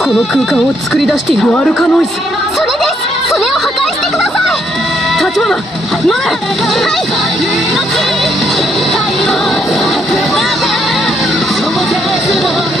この空間を作り出しているアルカノイズ。それです。それを破壊してください。立花前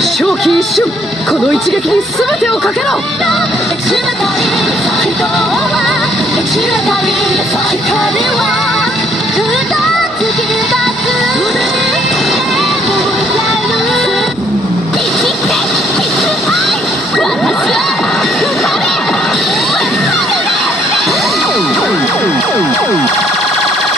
正気一瞬。この一撃に全てをかけろ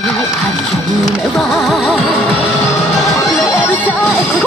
こ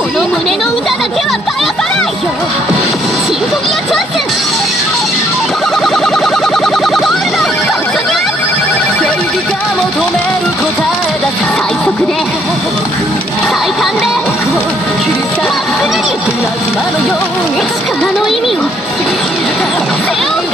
の胸の歌だけは絶やさないシンフォニアチョイス正義が求める答えだ最速で最短で切り裂まっすぐにプラズマのように力の意味を背負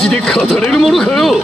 字で語れるものかよ。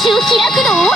った拳を開くの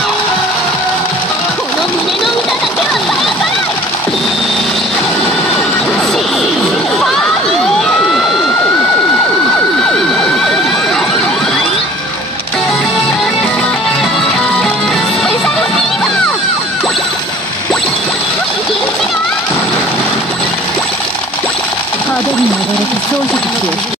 派手に流れた少女たちを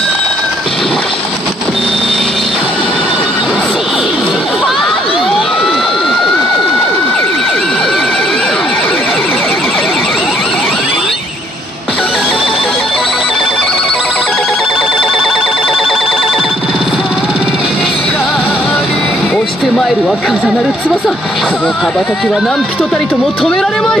0マイルは風なる翼。この羽ばたきは何人たりとも止められまい。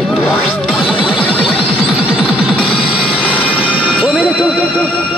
おめでとう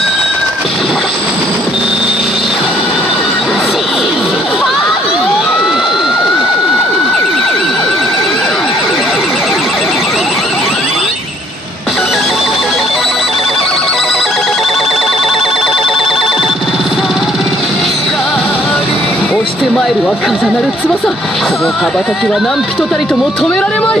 マイルは重なる翼。この羽ばたきは何人たりとも止められまい。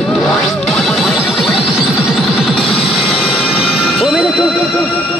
おめでとう。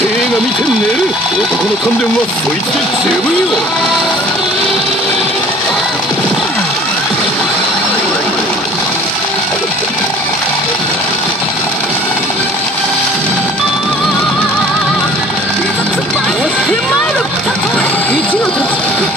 映画見て寝る。男の鍛錬はそいつで十分よ。押して前の一の太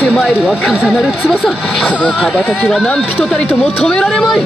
せまえるは重なる翼。この羽ばたきは何人たりとも止められまい。お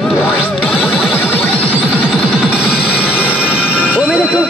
めでとう。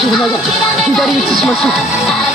車が左打ちしましょう。